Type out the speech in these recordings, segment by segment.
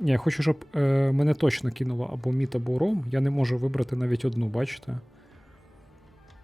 Ні, я хочу, щоб е, мене точно кинуло або міт, або ром. Я не можу вибрати навіть одну, бачите?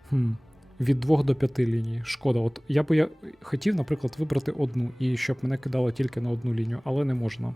Хм. Від 2 до 5 ліній. Шкода. От я би я хотів, наприклад, вибрати одну, і щоб мене кидало тільки на одну лінію, але не можна.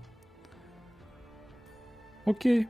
Окей.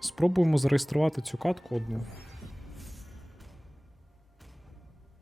Спробуємо зареєструвати цю катку одну.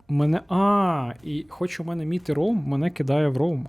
Мене. А, і хоч у мене міт і ром, мене кидає в ром.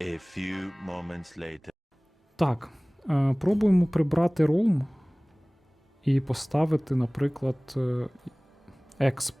A few moments later. Так, е, пробуємо прибрати roam і поставити, наприклад, е, exp.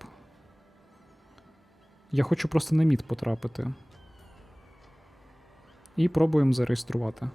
Я хочу просто на мід потрапити. І пробуємо зареєструвати.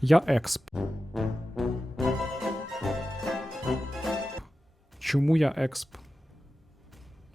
Я exp. Чому я exp?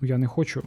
Ну, Я не хочу.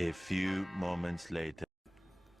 A few moments later.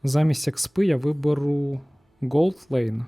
Замість експи я виберу Gold Lane.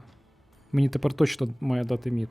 Мені тепер точно має дати мід.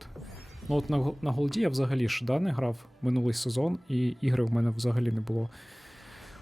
Ну от на, на голді я взагалі ж не грав минулий сезон, і ігри в мене взагалі не було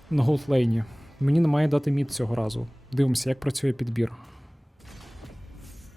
на Lane. Мені не має дати мід цього разу. Дивимося, як працює підбір.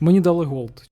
Мені дали голд.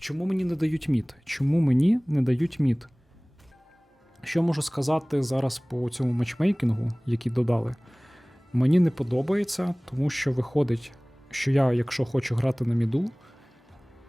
Чому мені не дають мід? Чому мені не дають мід? Що можу сказати зараз по цьому матчмейкінгу, який додали? Мені не подобається, тому що виходить, що я, якщо хочу грати на міду,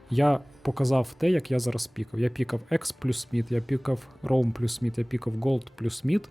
я показав те, як я зараз пікав. Я пікав X плюс мід, я пікав Roam плюс мід, я пікав Gold плюс мід.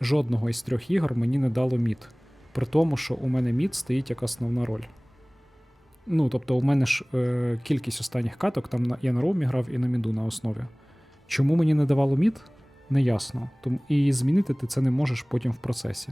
Жодного із трьох ігор мені не дало мід. При тому, що у мене мід стоїть як основна роль. Ну, тобто, у мене ж е, кількість останніх каток, там я на роумі грав і на міду на основі. Чому мені не давало мід? Неясно. Тому і змінити ти це не можеш потім в процесі.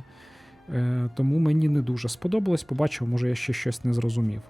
Е, тому мені не дуже сподобалось. Побачив, може я ще щось не зрозумів.